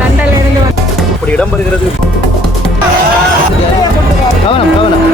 லண்டன்ல இருந்து வந்து இப்படி இடம்பெறுகிறது. கவனம் கவனம்.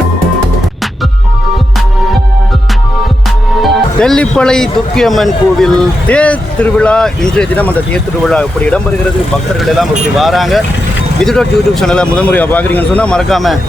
டெல்லிப்பளை துர்க்கியம்மன் கோவில் தேர் திருவிழா இன்றைய தினம் அந்த தேர் திருவிழா இப்படி இடம்பெறுகிறது. பக்தர்கள் எல்லாம் இப்படி வராங்க. விதுடோட் யூடியூப் சேனலை முதன்முறையாக பார்க்குறீங்கன்னு சொன்னால் மறக்காமல்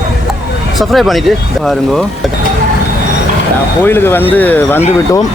சப்ஸ்கிரைப் பண்ணிவிட்டு பாருங்கோ. நான் கோயிலுக்கு வந்து வந்துவிட்டோம்.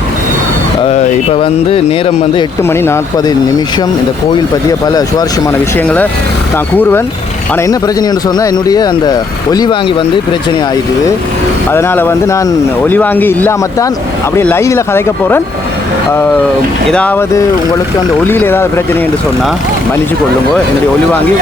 இப்போ வந்து நேரம் வந்து எட்டு மணி நாற்பது நிமிஷம். இந்த கோயில் பற்றிய பல சுவாரஸ்யமான விஷயங்களை நான் கூறுவேன். ஆனால் என்ன பிரச்சனைன்னு சொன்னால் என்னுடைய அந்த ஒலி வாங்கி வந்து பிரச்சனை ஆயிடுது. அதனால் வந்து நான் ஒலி வாங்கி இல்லாமல் தான் அப்படியே லைவில் கதைக்க போகிறேன் ஏதாவது உங்களுக்கு அந்த ஒலியில் ஏதாவது பிரச்சனை என்று சொன்னால் மன்னிச்சு கொள்ளுங்க. என்னுடைய ஒலி வாங்கி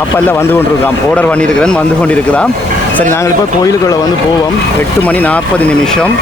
கப்பலில் வந்து கொண்டிருக்கிறான். ஆர்டர் பண்ணியிருக்கிறேன் வந்து கொண்டிருக்கிறான். சரி நாங்கள் இப்போ கோயிலுக்குள்ளே வந்து போவோம். எட்டு மணி நாற்பது நிமிஷம்.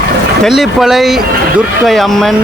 தெல்லிப்பளை துர்க்கை அம்மன்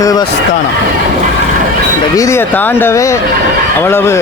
தேவஸ்தானம். இந்த வீதியை தாண்டவே அவ்வளவு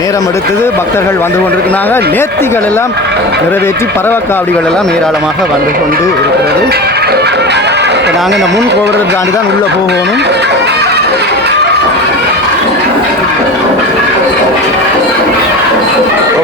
நேரம் எடுத்தது. பக்தர்கள் வந்து கொண்டிருக்கிறாங்க. நேர்த்திகள் எல்லாம் நிறைவேற்றி பறவைக்காவடிகள் எல்லாம் ஏராளமாக வந்து கொண்டு இருக்கிறது. இப்போ நாங்கள் இந்த முன் கோபுரத்தை தாண்டி தான் உள்ளே போகணும்.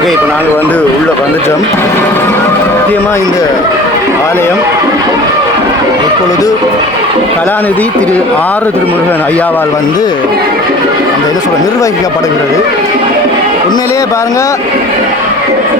ஓகே இப்போ நாங்கள் வந்து உள்ளே வந்துட்டோம். முக்கியமாக இந்த ஆலயம். இப்பொழுது கலாநிதி திரு ஆறு திருமுருகன் ஐயாவால் வந்து அந்த என்ன சொல்ல நிர்வகிக்கப்படுகிறது. உண்மையிலேயே பாருங்கள்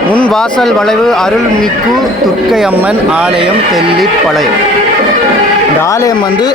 முன் வாசல் வளைவு அருள்மிக்கு துர்க்கை அம்மன் ஆலயம் தெல்லிப்பளையம் இந்த ஆலயம் வந்து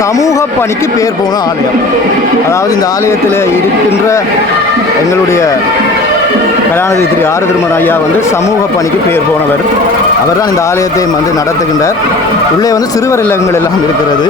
சமூக பணிக்கு பேர் போன ஆலயம். அதாவது இந்த ஆலயத்தில் இருக்கின்ற எங்களுடைய கலாநிதி திரு ஆறு திருமண ஐயா வந்து சமூக பணிக்கு பேர் போனவர். அவர் தான் இந்த ஆலயத்தை வந்து நடத்துகின்றார். உள்ளே வந்து சிறுவர் இல்லங்கள் எல்லாம் இருக்கிறது.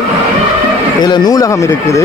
இதில் நூலகம் இருக்குது.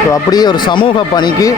ஸோ அப்படியே ஒரு சமூக பணிக்கு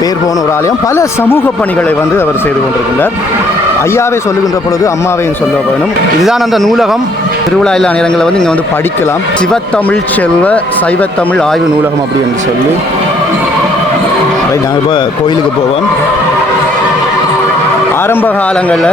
பேர் போன ஒரு ஆலயம். பல சமூக பணிகளை வந்து அவர் செய்து கொண்டிருக்கின்றார். ஐயாவை சொல்லுகின்ற பொழுது அம்மாவையும் சொல்ல வேணும். இதுதான் அந்த நூலகம். திருவிழா இல்லா நேரங்களில் வந்து இங்கே வந்து படிக்கலாம். சிவத்தமிழ் செல்வ சைவத்தமிழ் ஆய்வு நூலகம் அப்படின்னு சொல்லி. நாங்கள் இப்போ கோயிலுக்கு போவோம். ஆரம்ப காலங்களில்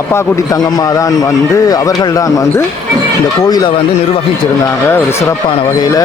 அப்பா குட்டி தங்கம்மா தான் வந்து அவர்கள் தான் வந்து இந்த கோயிலை வந்து நிர்வகிச்சிருந்தாங்க. ஒரு சிறப்பான வகையில்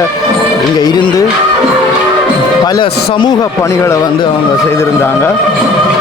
இங்கே இருந்து பல சமூக பணிகளை வந்து அவங்க செய்திருந்தாங்க.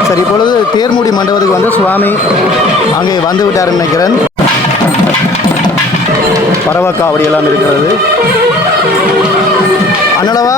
சரி இப்பொழுது தேர்முடி மண்டபத்துக்கு வந்து சுவாமி அங்கே வந்து விட்டார் நினைக்கிறேன். பறவக்காவடி எல்லாம் இருக்கிறது. அன்னளவா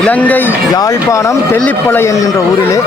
இலங்கை யாழ்ப்பாணம் தெல்லிப்பளை என்கின்ற ஊரிலே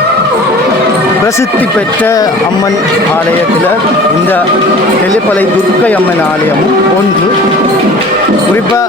பிரசித்தி பெற்ற அம்மன் ஆலயத்தில் இந்த தெல்லிப்பளை துர்க்கை அம்மன் ஆலயமும் ஒன்று. குறிப்பாக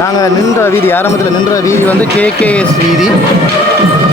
நாங்கள் நின்ற வீதி ஆரம்பத்தில் நின்ற வீதி வந்து கேகேஎஸ் வீதி.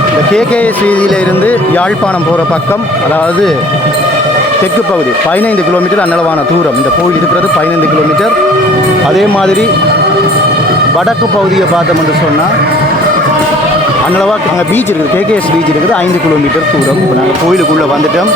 இந்த கேகேஎஸ் வீதியில் இருந்து யாழ்ப்பாணம் போகிற பக்கம் அதாவது தெற்கு பகுதி பதினைந்து கிலோமீட்டர் அன்னளவான தூரம். இந்த கோயில் இருக்கிறது பதினைந்து கிலோமீட்டர். அதே மாதிரி வடக்கு பகுதியை பார்த்தோம் என்று சொன்னால் அன்னளவா அங்கே பீச் இருக்குது. கேகேஎஸ் பீச் இருக்குது. ஐந்து கிலோமீட்டர் தூரம். இப்போ நாங்கள் கோயிலுக்குள்ளே வந்துட்டோம்.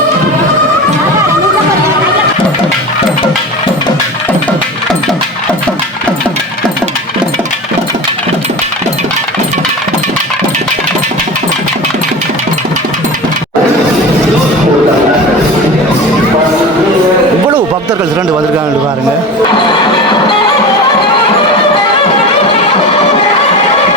இவ்வளவு பக்தர்கள் திரண்டு வந்திருக்காங்கன்னு பாருங்கள்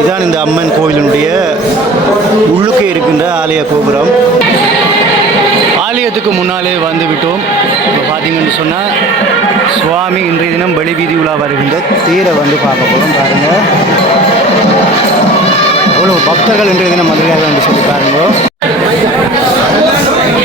இதான் இந்த அம்மன் கோவிலினுடைய உள்ளுக்கே இருக்கின்ற ஆலய கோபுரம். ஆலயத்துக்கு முன்னாலே வந்து விட்டோம். இப்போ பார்த்தீங்கன்னு சொன்னால் சுவாமி இன்றைய தினம் வெளி வீதி உலா வருகின்ற தேரை வந்து பார்க்க போகிறோம் பாருங்கள் எவ்வளோ பக்தர்கள் இன்றைய தினம் வந்திருக்கார்கள் என்று சொல்லி பாருங்கள்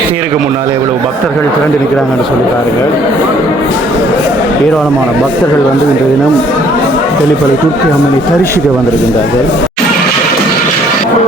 தேருக்கு முன்னாலே எவ்வளவு பக்தர்கள் திரண்டு நிற்கிறாங்கன்னு சொல்லி பாருங்கள் ஏராளமான பக்தர்கள் வந்து இன்றைய தினம் தெளிப்பலை துர்க்கி அம்மனை தரிசிக்க வந்திருக்கின்றார்கள்.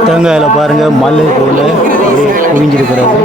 தேங்காயில் பாருங்கள் மலை போல குவிஞ்சிருக்கிறது.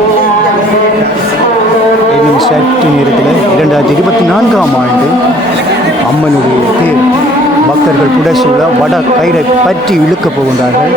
இன்னும் சற்று நேரத்தில் இரண்டாயிரத்தி இருபத்தி நான்காம் ஆண்டு அம்மனுடைய தேர். பக்தர்கள் புடசூழ வட கயிறை பற்றி இழுக்கப் போகின்றார்கள்.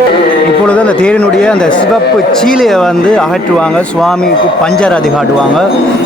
இப்பொழுது அந்த தேரினுடைய அந்த சிவப்பு சீலையை வந்து அகற்றுவாங்க. சுவாமிக்கு பஞ்சராதி காட்டுவாங்க.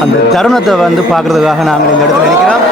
அந்த தருணத்தை வந்து பார்க்குறதுக்காக நாங்கள் இந்த இடத்துல நினைக்கிறோம்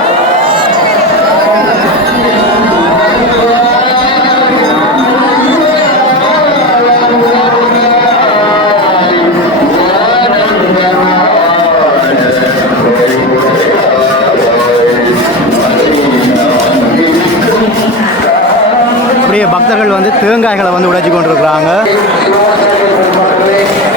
அப்படியே பக்தர்கள் வந்து தேங்காய்களை வந்து உடைச்சி கொண்டிருக்கிறாங்க.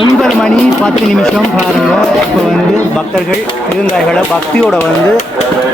ஒன்பது மணி பத்து நிமிஷம் பாருங்க. இப்போ வந்து பக்தர்கள் தேங்காய்களை பக்தியோட வந்து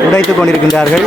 உடைத்து கொண்டிருக்கின்றார்கள்.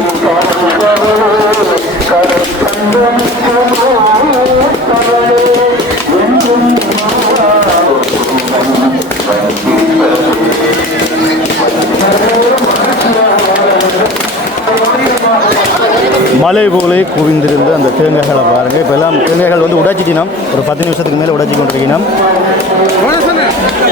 மலை போலே குவிந்திருந்த அந்த தேங்காய்களை பாருங்க. இப்போ எல்லாம் தேங்காய்கள் வந்து உடைச்சிட்டினோம் ஒரு பத்து நிமிஷத்துக்கு மேலே உடைச்சி கொண்டிருக்கணும்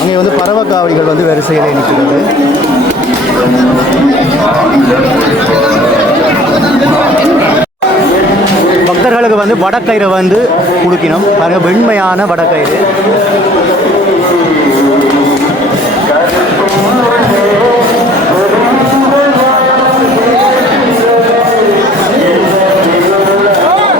அங்கே வந்து பறவைக்காவடிகள் வந்து வரிசையில் நிற்கிறது. பக்தர்களுக்கு வந்து வடக்கயிறை வந்து கொடுக்கணும். பாருங்க வெண்மையான வடக்கயிறு.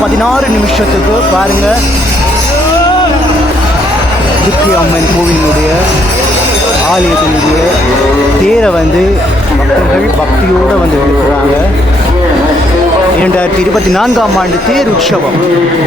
பதினாறு நிமிஷத்துக்கு பாருங்க. துர்க்கை அம்மன் கோவிலினுடைய ஆலயத்தினுடைய தேரை வந்து மக்கள் பக்தியோடு வந்து எடுக்கிறாங்க. இரண்டாயிரத்தி இருபத்தி நான்காம் ஆண்டு தேர் உற்சவம்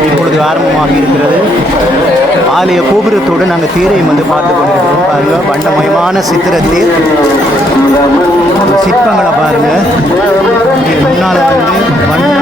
இப்பொழுது ஆரம்பமாக இருக்கிறது. ஆலய கோபுரத்தோடு நாங்கள் தேரையும் வந்து பார்த்து கொண்டிருக்கிறோம் பாருங்க. வண்ணமயமான சித்திர தேர். சிற்பங்களை பாருங்க. முன்னால் வந்து வண்ண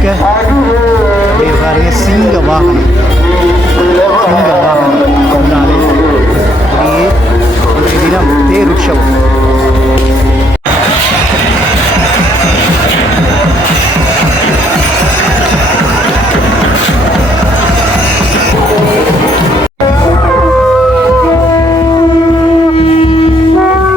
குதிரைகள் குதிக்க அப்படியே பாருங்க சிங்க வாகனம் சிங்க வாகனம் முன்னாலே அப்படியே இன்றைய தினம் தேர்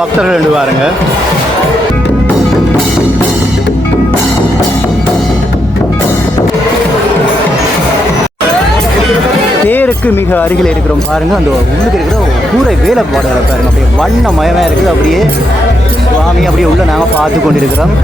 பக்தர்கள் என்று பாருங்க தேருக்கு மிக அருகில் இருக்கிறோம் பாருங்க. அந்த உள்ளுக்கு இருக்கிற கூரை வேலைப்பாடுகளை பாருங்க. அப்படியே வண்ண மயமாக இருக்குது. அப்படியே சுவாமி அப்படியே உள்ள நாங்கள் பார்த்து கொண்டிருக்கிறோம்.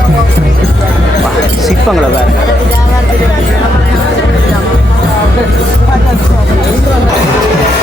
சிற்பங்களை பாருங்க.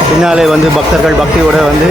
பின்னாலே வந்து பக்தர்கள் பக்தியோட வந்து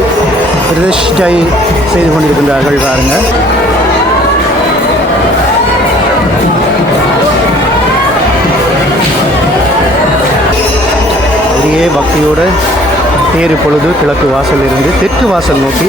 பிரதிஷ்டை செய்து கொண்டிருக்கின்றார்கள் பாருங்கள் அப்படியே பக்தியோடு தேர் பொழுது கிழக்கு வாசல் இருந்து தெற்கு வாசல் நோக்கி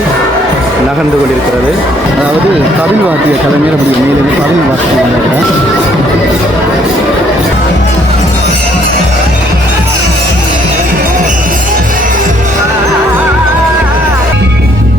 நகர்ந்து கொண்டிருக்கிறது. அதாவது கவில் வாத்திய கலைஞர் அப்படி மேலே கவில் வாத்தியம்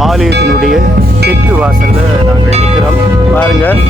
ஆலயத்தினுடைய தெற்கு வாசலில் நாங்கள் நிற்கிறோம் பாருங்கள்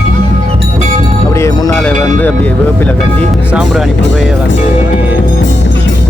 அப்படியே முன்னாலே வந்து அப்படியே வேப்பில கட்டி சாம்பிராணி புகையை வந்து அப்படியே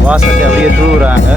வாசத்தை அப்படியே தூவுறாங்க.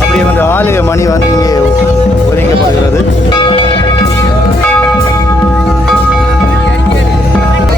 அப்படியே வந்து ஆலய மணி வந்து இங்கே ஒதுக்கப்படுகிறது.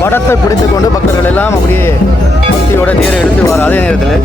வடத்தை பிடித்து கொண்டு பக்தர்கள் எல்லாம் அப்படியே பக்தியோட தேரை எடுத்து வர அதே நேரத்தில்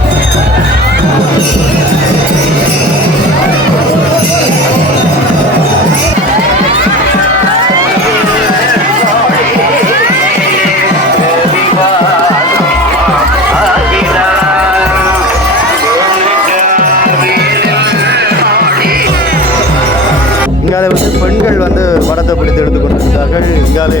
பெண்கள் வந்து படத்தை பிடித்து எடுத்து கொண்டிருக்கிறார்கள் இங்காலே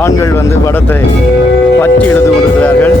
ஆண்கள் வந்து படத்தை பற்றி எடுத்து கொண்டிருக்கிறார்கள்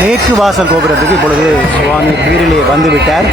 மேற்கு வாசல் கோபுரத்துக்கு இப்பொழுது சுவாமி கீரிலே வந்துவிட்டார்.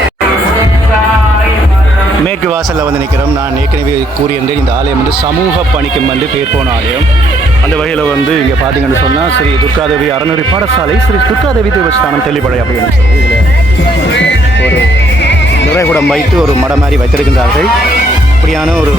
மேற்கு வாசலில் வந்து நிற்கிறோம் நான் ஏற்கனவே கூறியிருந்தேன் இந்த ஆலயம் வந்து சமூக பணிக்கும் வந்து பேர் போன ஆலயம். அந்த வகையில் வந்து இங்கே பார்த்தீங்கன்னு சொன்னால் ஸ்ரீ துர்காதேவி அறநூறு பாடசாலை ஸ்ரீ துர்காதேவி தேவஸ்தானம் தெல்லிப்படை அப்படின்னு சொல்லி இதில் ஒரு நிறைகுடம் வைத்து ஒரு மடம் மாதிரி வைத்திருக்கின்றார்கள். இப்படியான ஒரு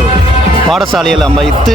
பாடசாலையில் அமைத்து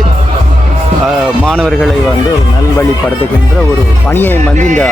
மாணவர்களை வந்து ஒரு நல்வழிப்படுத்துகின்ற ஒரு பணியை வந்து இந்த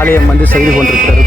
ஆலயம் வந்து செய்து கொண்டிருக்கிறது.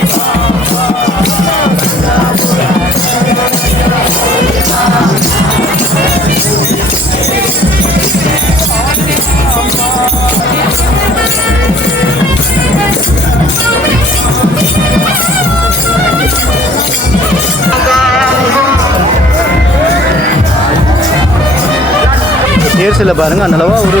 ஏர்சில் பாருங்கள் அந்தளவாக ஒரு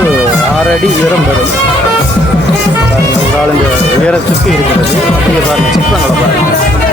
ஆறு அடி உயரம் வரும். பாருங்கள் ஒரு ஆளுங்க உயரத்துக்கு இருக்கிறது. அப்படியே பாருங்கள் சிற்பங்களை பாருங்கள்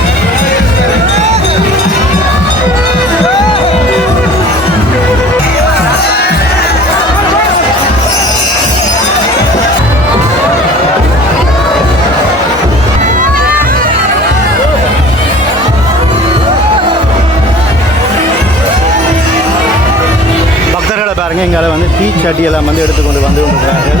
டீ சட்டியெல்லாம் வந்து எடுத்துக்கொண்டு வந்து கொண்டிருக்கிறார்கள்.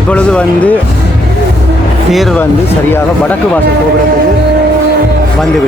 இப்பொழுது வந்து தேர் வந்து சரியாக வடக்கு வாசல் கோபுரத்துக்கு வந்து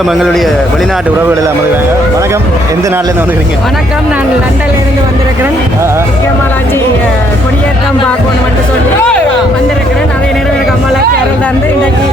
வணக்கம். எங்களுடைய வெளிநாட்டு உறவுகள் எல்லாம் வருவாங்க வணக்கம். எந்த நாள்லேருந்து வந்துக்கிறீங்க வணக்கம். நான் லண்டன்ல இருந்து வந்திருக்கிறேன் அஹ், கொடியேற்றம் பார்க்கணும்னு சொல்லி வந்திருக்கிறேன். அதே நேரம் எனக்கு அம்மாலாச்சி அருள் தந்து இன்றைக்கு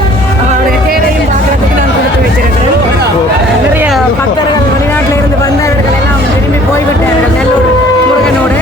அவருடைய தேரையும் பார்க்கறதுக்கு நான் கொடுத்து வச்சிருக்கிறேன். நிறைய பக்தர்கள் வெளிநாட்டில் இருந்து வந்தவர்கள் எல்லாம் திரும்பி போய்விட்டார்கள். நெல்லூர் முருகனோடு.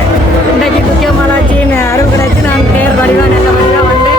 இன்றைக்கு முக்கியமாலாச்சியின் அருள் கிடைத்து நான் தேர் வடிவாக நல்ல வடிவாக வந்து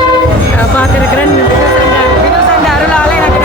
பார்த்திருக்கிறேன். அருளால் எனக்கு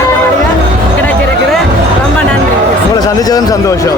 சந்திச்சதும் சந்தோஷம்.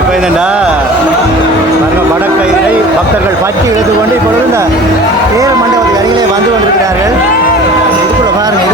இப்போ என்னண்டா பாருங்க வடக்கயிறை பக்தர்கள் பற்றி எடுத்துக்கொண்டு இப்பொழுது இந்த தேர் மண்டபத்துக்கு அருகிலே வந்து கொண்டிருக்கிறார்கள். இதுக்குள்ள பாருங்க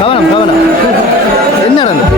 கவனம் கவனம். என்ன நடந்தது?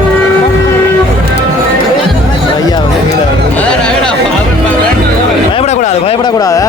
ஐயா வந்து பயப்படக்கூடாது பயப்படக்கூடாது.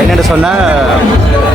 என்னென்னு சொன்னால்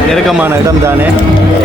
நெருக்கமான இடம் தானே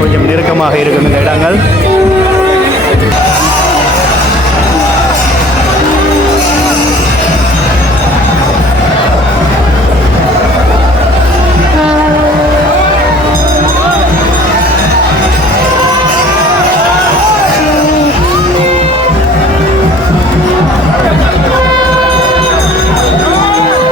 கொஞ்சம் நெருக்கமாக இருக்கும் இந்த இடங்கள்.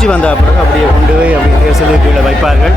சுற்றி வந்த பிறகு அப்படியே கொண்டு போய் அப்படியே தேர் செல்லு கீழே வைப்பார்கள்.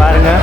பாருங்கள்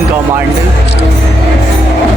நான்காம் ஆண்டு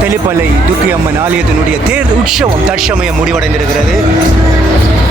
தெளிப்பலை துர்க்கியம்மன் ஆலயத்தினுடைய தேர் உற்சவம் தற்சமயம் முடிவடைந்திருக்கிறது.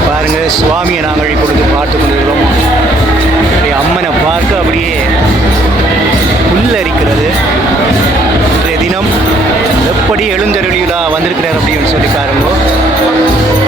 பாருங்க சுவாமியை நாங்கள் இப்பொழுது பார்த்து கொண்டிருக்கிறோம். அப்படியே அம்மனை பார்க்க அப்படியே உள்ளரிக்கிறது. இன்றைய தினம் எப்படி எழுந்தருளிலா வந்திருக்கிறார் அப்படின்னு சொல்லி பாருங்க.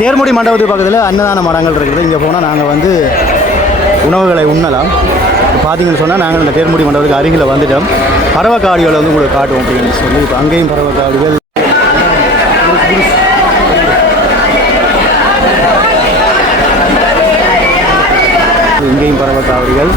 தேர்முடி மண்டபத்துக்கு பக்கத்தில் அன்னதான மடங்கள் இருக்குது. இங்கே போனால் நாங்கள் வந்து உணவுகளை உண்ணலாம். பார்த்தீங்கன்னு சொன்னால் நாங்கள் இந்த தேர்முடி மண்டபத்துக்கு அருகில் வந்துட்டோம். பறவைக்காடிகளை வந்து உங்களுக்கு காட்டுவோம் அப்படின்னு சொல்லி இப்போ அங்கேயும் பறவைக்காடுகள். இங்கேயும் பறவைக்காவடிகள்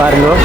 பாருங்கள்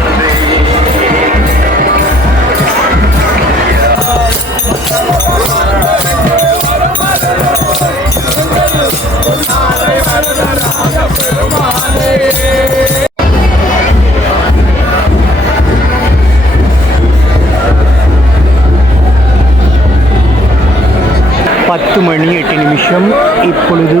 மணி எட்டு நிமிஷம். இப்பொழுது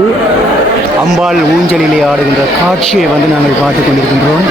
அம்பாள் ஊஞ்சலிலே ஆடுகின்ற காட்சியை வந்து நாங்கள் பார்த்து கொண்டிருக்கின்றோம்.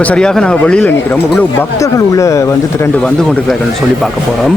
இப்போ சரியாக நாங்கள் வெளியில் நிற்கிறோம் இவ்வளோ பக்தர்கள் உள்ள வந்து திரண்டு வந்து கொண்டிருக்கிறார்கள் சொல்லி பார்க்க போகிறோம்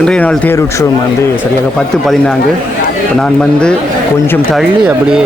இன்றைய நாள் தேருற்றம் வந்து சரியாக பத்து பதினான்கு. இப்போ நான் வந்து கொஞ்சம் தள்ளி அப்படியே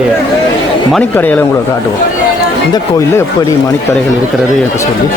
மணிக்கடையில் உங்களை காட்டுவோம். இந்த கோயிலில் எப்படி மணிக்கடைகள் இருக்கிறது என்று சொல்லி.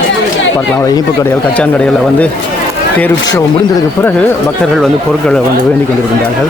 பார்க்கலாம். இனிப்பு கடைகள் கச்சான் கடைகளில் வந்து தேர் உற்சவம் முடிந்ததுக்கு பிறகு பக்தர்கள் வந்து பொருட்களை வந்து வேண்டிக் கொண்டிருக்கின்றார்கள்.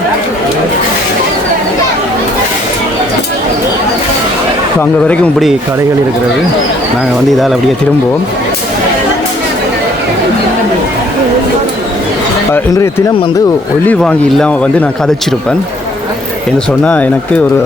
ஸோ அங்கே வரைக்கும் இப்படி கடைகள் இருக்கிறது. நாங்கள் வந்து இதால் அப்படியே திரும்புவோம். இன்றைய தினம் வந்து ஒலி வாங்கி இல்லாமல் வந்து நான் கதைச்சிருப்பேன். என்று சொன்னால் எனக்கு ஒரு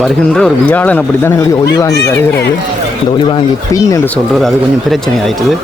வருகின்ற ஒரு வியாழன் அப்படி தான் என்னுடைய ஒலி வாங்கி வருகிறது. இந்த ஒலி வாங்கி பின் என்று சொல்கிறது அது கொஞ்சம் பிரச்சனை ஆயிட்டுது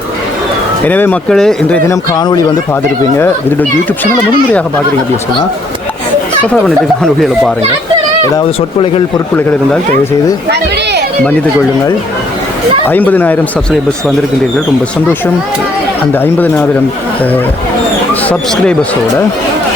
எனவே மக்களே இன்றைய தினம் காணொலி வந்து பார்த்துருப்பீங்க. இதோட யூடியூப் சேனலில் முதன்முறையாக பார்க்குறீங்க அப்படின்னு சொன்னால் சப்ஸ்கிரைப் பண்ணிட்டு காணொலியில் பாருங்கள் ஏதாவது சொற்பிழைகள் பொருட்பிழைகள் இருந்தால் தயவுசெய்து மன்னித்துக் கொள்ளுங்கள். ஐம்பதினாயிரம் சப்ஸ்கிரைபர்ஸ் வந்திருக்கின்றீர்கள். ரொம்ப சந்தோஷம். அந்த ஐம்பதினாயிரம் சப்ஸ்கிரைபர்ஸோட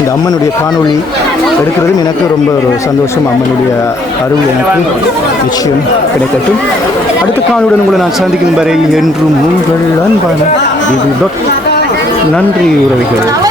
இந்த அம்மனுடைய காணொளி எடுக்கிறதும் எனக்கு ரொம்ப ஒரு சந்தோஷம். அம்மனுடைய அருள் எனக்கு. நிச்சயம் கிடைக்கட்டும். அடுத்த காலுடன் உங்களை நான் சந்திக்கும் வரை என்றும் உங்கள் அன்பான இது நன்றி உறவுகள்.